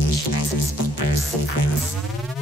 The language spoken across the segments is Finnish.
Unleash Music's Beat secrets.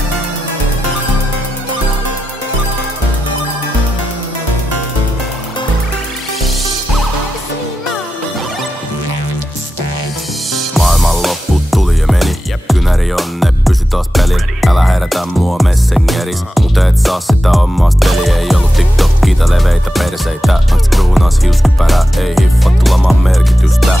Herätä mua messengeris. Mut et saa sitä omaa peliä Ei ollut TikTokia tai leveitä perseitä. Onks kruunas hiuskypärä Ei hiffattu laman merkitystä.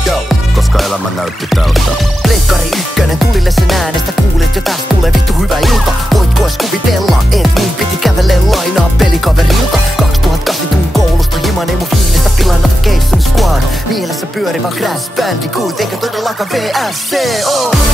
Koska elämä näytti tältä. Pleikkari ykkönen tulille sen äänestä. Kuulet jo tästä tulee vittu hyvä ilta. Voitko edes kuvitella, et mun piti kävelle lainaa pelikaverilta. 2008 tuun koulusta himan ei mun fiilistä pilannut Jason Squad. Mielessä pyörivä Crash Bandicoot eikä todellakaan VSC. Heitä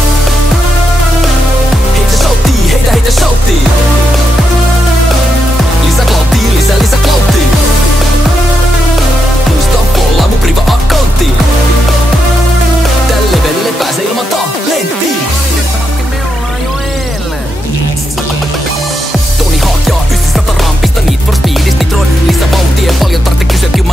shoutii, heitä heitä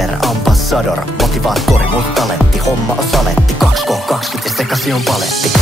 Influencer, ambassador, motivaattori, mun talentti Homma on saletti, 2K20 ja sekasi on paletti.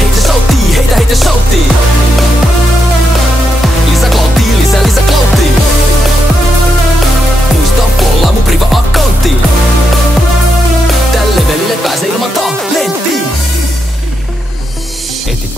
Heitä shoutii, heitä heitä shoutii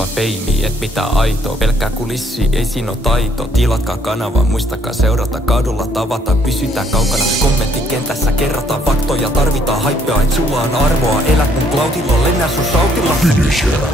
vaan feimi, et mitä aitoa. Pelkkää kulissi, ei siinä taito. Tilatkaa kanava, muistakaa seurata. Kadulla tavata, pysytään kaukana. Kommenttikentässä kerrotaan faktoja. Tarvitaan haippea, et sulla on arvoa Elät mun cloudilla, lennä sun sautilla.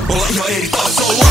Olla ihan eri tasolla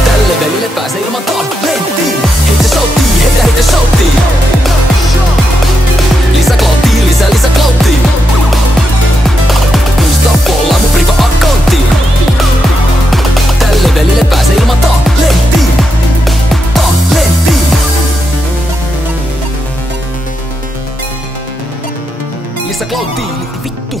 Lisä cloudia, vittu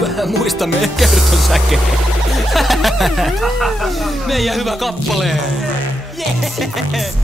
Vähän muista meidän kertosäkeen Meidän hyvä kappale. Yeah.